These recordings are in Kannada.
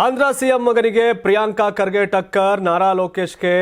ಆಂಧ್ರ ಸಿಎಂ ಮಗನಿಗೆ ಪ್ರಿಯಾಂಕಾ ಖರ್ಗೆ ಟಕ್ಕರ್, ನಾರಾ ಲೋಕೇಶ್ಗೆ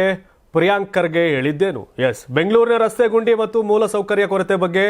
ಪ್ರಿಯಾಂಕ್ ಖರ್ಗೆ ಹೇಳಿದ್ದೇನು? ಎಸ್ ಬೆಂಗಳೂರಿನ ರಸ್ತೆ ಗುಂಡಿ ಮತ್ತು ಮೂಲಸೌಕರ್ಯ ಕೊರತೆ ಬಗ್ಗೆ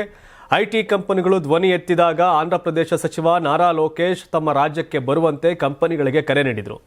ಐಟಿ ಕಂಪನಿಗಳು ಧ್ವನಿ ಎತ್ತಿದಾಗ ಆಂಧ್ರ ಪ್ರದೇಶ ಸಚಿವ ನಾರಾ ಲೋಕೇಶ್ ತಮ್ಮ ರಾಜ್ಯಕ್ಕೆ ಬರುವಂತೆ ಕಂಪನಿಗಳಿಗೆ ಕರೆ ನೀಡಿದರು.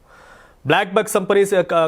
Black bug company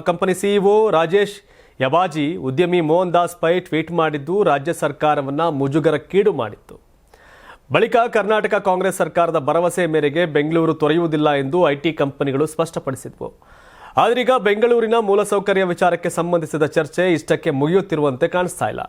company CEO Rajesh Yabaji, ಉದ್ಯಮಿ ಮೋಹನ್ ದಾಸ್ ಪೈ ಟ್ವೀಟ್ ಮಾಡಿದ್ದು, ರಾಜ್ಯ ಸರ್ಕಾರವನ್ನು ಮುಜುಗರಕ್ಕೀಡು ಮಾಡಿತ್ತು. ಬಳಿಕ ಕರ್ನಾಟಕ ಕಾಂಗ್ರೆಸ್ ಸರ್ಕಾರದ ಭರವಸೆ ಮೇರೆಗೆ ಬೆಂಗಳೂರು ತೊರೆಯುವುದಿಲ್ಲ ಎಂದು ಐಟಿ ಕಂಪನಿಗಳು ಸ್ಪಷ್ಟಪಡಿಸಿದ್ವು. ಆದ್ರೀಗ ಬೆಂಗಳೂರಿನ ಮೂಲಸೌಕರ್ಯ ವಿಚಾರಕ್ಕೆ ಸಂಬಂಧಿಸಿದ ಚರ್ಚೆ ಇಷ್ಟಕ್ಕೆ ಮುಗಿಯುತ್ತಿರುವಂತೆ ಕಾಣಿಸ್ತಾ ಇಲ್ಲ.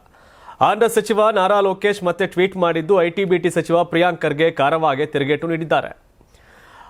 ಆಂಧ್ರ ಸಚಿವ ನಾರಾ ಲೋಕೇಶ್ ಮತ್ತೆ ಟ್ವೀಟ್ ಮಾಡಿದ್ದು ಐಟಿ ಬಿಟಿ ಸಚಿವ ಪ್ರಿಯಾಂಕ್ ಖರ್ಗೆ ಕಾರವಾಗೆ ತಿರುಗೇಟು ನೀಡಿದ್ದಾರೆ.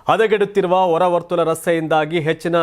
ಹದಗೆಡುತ್ತಿರುವ ಹೊರವರ್ತುಲ ರಸ್ತೆಯಿಂದಾಗಿ ಹೆಚ್ಚಿನ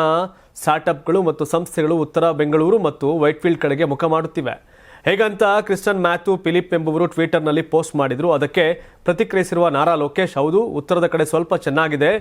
ಸ್ಟಾರ್ಟ್ಅಪ್ಗಳು ಮತ್ತು ಸಂಸ್ಥೆಗಳು ಉತ್ತರ ಬೆಂಗಳೂರು ಮತ್ತು ವೈಟ್ಫೀಲ್ಡ್ ಕಡೆಗೆ ಮುಖ ಮಾಡುತ್ತಿವೆ. ಹೇಗಂತ ಕ್ರಿಸ್ಟನ್ ಮ್ಯಾಥ್ಯೂ ಫಿಲಿಪ್ ಎಂಬುವರು ಟ್ವಿಟರ್ನಲ್ಲಿ ಪೋಸ್ಟ್ ಮಾಡಿದ್ರು. ಅದಕ್ಕೆ ಪ್ರತಿಕ್ರಿಯಿಸಿರುವ ನಾರಾ ಲೋಕೇಶ್, ಹೌದು, ಉತ್ತರದ ಕಡೆ ಸ್ವಲ್ಪ ಚೆನ್ನಾಗಿದೆ.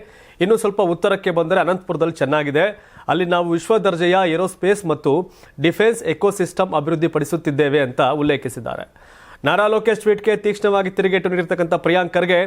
ಇನ್ನು ಸ್ವಲ್ಪ ಉತ್ತರಕ್ಕೆ ಬಂದರೆ ಅನಂತಪುರದಲ್ಲಿ ಚೆನ್ನಾಗಿದೆ. ಅಲ್ಲಿ ನಾವು ವಿಶ್ವ ದರ್ಜೆಯ ಏರೋಸ್ಪೇಸ್ ಮತ್ತು ಡಿಫೆನ್ಸ್ ಎಕೋಸಿಸ್ಟಮ್ ಅಭಿವೃದ್ಧಿಪಡಿಸುತ್ತಿದ್ದೇವೆ ಅಂತ ಉಲ್ಲೇಖಿಸಿದ್ದಾರೆ. ನಾರಾ ಲೋಕೇಶ್ ಟ್ವೀಟ್ಗೆ ತೀಕ್ಷ್ಣವಾಗಿ ತಿರುಗೇಟು ನೀಡಿರ್ತಕ್ಕಂಥ ಪ್ರಿಯಾಂಕರ್ಗೆ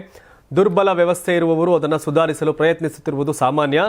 ದುರ್ಬಲ ವ್ಯವಸ್ಥೆ ಇರುವವರು ಅದನ್ನು ಸುಧಾರಿಸಲು ಪ್ರಯತ್ನಿಸುತ್ತಿರುವುದು ಸಾಮಾನ್ಯ.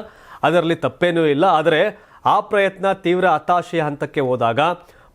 ಅದರಲ್ಲಿ ತಪ್ಪೇನೂ ಇಲ್ಲ. ಆದರೆ ಆ ಪ್ರಯತ್ನ ತೀವ್ರ ಹತಾಶೆಯ ಹಂತಕ್ಕೆ ಹೋದಾಗ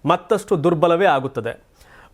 ಮತ್ತಷ್ಟು ದುರ್ಬಲವೇ ಆಗುತ್ತದೆ.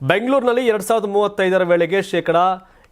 ಬೆಂಗಳೂರಿನಲ್ಲಿ ಎರಡು ಸಾವಿರದ ಮೂವತ್ತೈದರ ವೇಳೆಗೆ ಶೇಕಡ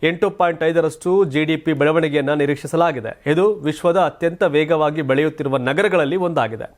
ಎಂಟು ಪಾಯಿಂಟ್ ಐದರಷ್ಟು ಜಿ ಡಿ ಪಿ ಬೆಳವಣಿಗೆಯನ್ನು ನಿರೀಕ್ಷಿಸಲಾಗಿದೆ. ಇದು ವಿಶ್ವದ ಅತ್ಯಂತ ವೇಗವಾಗಿ ಬೆಳೆಯುತ್ತಿರುವ ನಗರಗಳಲ್ಲಿ ಒಂದಾಗಿದೆ.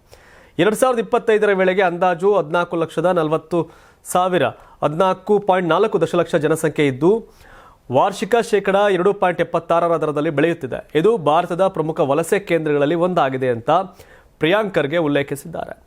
ಎರಡು ಸಾವಿರದ ಇಪ್ಪತ್ತೈದರ ವೇಳೆಗೆ ಅಂದಾಜು ಹದಿನಾಲ್ಕು ಲಕ್ಷದ ನಲವತ್ತು ಸಾವಿರ, ಹದಿನಾಲ್ಕು ಪಾಯಿಂಟ್ ನಾಲ್ಕು ದಶಲಕ್ಷ ಜನಸಂಖ್ಯೆ ಇದ್ದು, ವಾರ್ಷಿಕ ಶೇಕಡ ಎರಡು ಪಾಯಿಂಟ್ ಎಪ್ಪತ್ತಾರರ ದರದಲ್ಲಿ ಬೆಳೆಯುತ್ತಿದೆ. ಇದು ಭಾರತದ ಪ್ರಮುಖ ವಲಸೆ ಕೇಂದ್ರಗಳಲ್ಲಿ ಒಂದಾಗಿದೆ ಅಂತ ಪ್ರಿಯಾಂಕರ್ಗೆ ಉಲ್ಲೇಖಿಸಿದ್ದಾರೆ.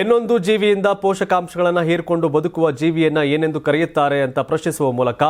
ಇನ್ನೊಂದು ಜೀವಿಯಿಂದ ಪೋಷಕಾಂಶಗಳನ್ನು ಹೀರಿಕೊಂಡು ಬದುಕುವ ಜೀವಿಯನ್ನು ಏನೆಂದು ಕರೆಯುತ್ತಾರೆ ಅಂತ ಪ್ರಶ್ನಿಸುವ ಮೂಲಕ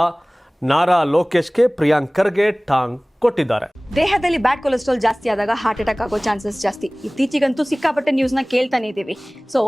ನಾರಾ ಲೋಕೇಶ್ಗೆ ಪ್ರಿಯಾಂಕ್ ಖರ್ಗೆ ಟಾಂಗ್ ಕೊಟ್ಟಿದ್ದಾರೆ. ದೇಹದಲ್ಲಿ ಬ್ಯಾಡ್ ಕೊಲೆಸ್ಟ್ರಾಲ್ ಜಾಸ್ತಿ ಆದಾಗ ಹಾರ್ಟ್ ಅಟ್ಯಾಕ್ ಆಗೋ ಚಾನ್ಸಸ್ ಜಾಸ್ತಿ. ಇತ್ತೀಚೆಗಂತೂ ಸಿಕ್ಕಾಪಟ್ಟೆ ನ್ಯೂಸ್ನ ಕೇಳ್ತಾನೆ ಇದ್ದೀವಿ. ಸೊ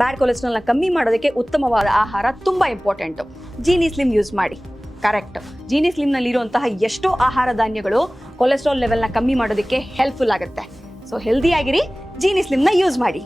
ಬ್ಯಾಡ್ ಕೊಲೆಸ್ಟ್ರಾಲ್ನ ಕಮ್ಮಿ ಮಾಡೋದಕ್ಕೆ ಉತ್ತಮವಾದ ಆಹಾರ ತುಂಬ ಇಂಪಾರ್ಟೆಂಟು ಜೀನಿ ಸ್ಲಿಮ್ ಯೂಸ್ ಮಾಡಿ. ಕರೆಕ್ಟ್ ಜೀನಿ ಸ್ಲಿಮ್ನಲ್ಲಿರುವಂತಹ ಎಷ್ಟೋ ಆಹಾರ ಧಾನ್ಯಗಳು ಕೊಲೆಸ್ಟ್ರಾಲ್ ಲೆವೆಲ್ನ ಕಮ್ಮಿ ಮಾಡೋದಕ್ಕೆ ಹೆಲ್ಪ್ಫುಲ್ ಆಗುತ್ತೆ. ಸೊ ಹೆಲ್ದಿ ಆಗಿರಿ ಜೀನಿ ಸ್ಲಿಮ್ನ ಯೂಸ್ ಮಾಡಿ.